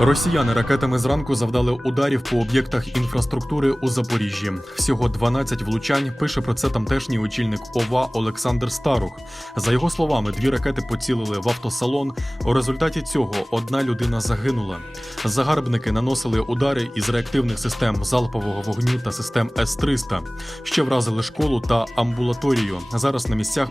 Росіяни ракетами зранку завдали ударів по об'єктах інфраструктури у Запоріжжі. Всього 12 влучань. Пише про це тамтешній очільник ОВА Олександр Старух. За його словами, дві ракети поцілили в автосалон. У результаті цього одна людина загинула. Загарбники наносили удари із реактивних систем залпового вогню та систем С-300. Ще вразили школу та амбулаторію. Зараз на місцях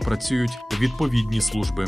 працюють відповідні служби.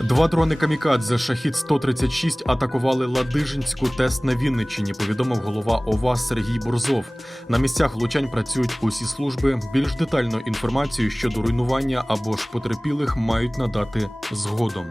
Два дрони камікадзе Шахід 136 атакували Ладижинську ТЕС на Вінниччині. Повідомив голова ОВА Сергій Бурзов. На місцях влучань працюють усі служби. Більш детальну інформацію щодо руйнування або ж потерпілих мають надати згодом.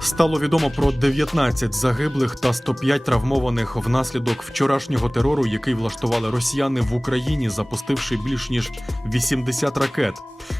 Стало відомо про 19 загиблих та 105 травмованих внаслідок вчорашнього терору, який влаштували росіяни в Україні, запустивши більш ніж 80 ракет.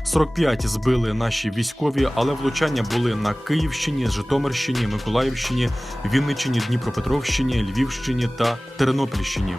45 збили наші військові, але влучання були на Київщині, Житомирщині, Миколаївщині, Вінниччині, Дніпропетровщині, Львівщині та Тернопільщині.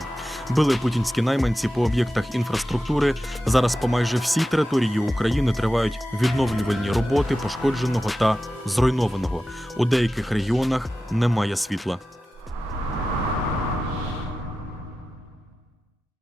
Били путінські найманці по об'єктах інфраструктури. Зараз по майже всій території України тривають відновлювальні роботи пошкодженого та зруйнованого. У деяких регіонах немає світла.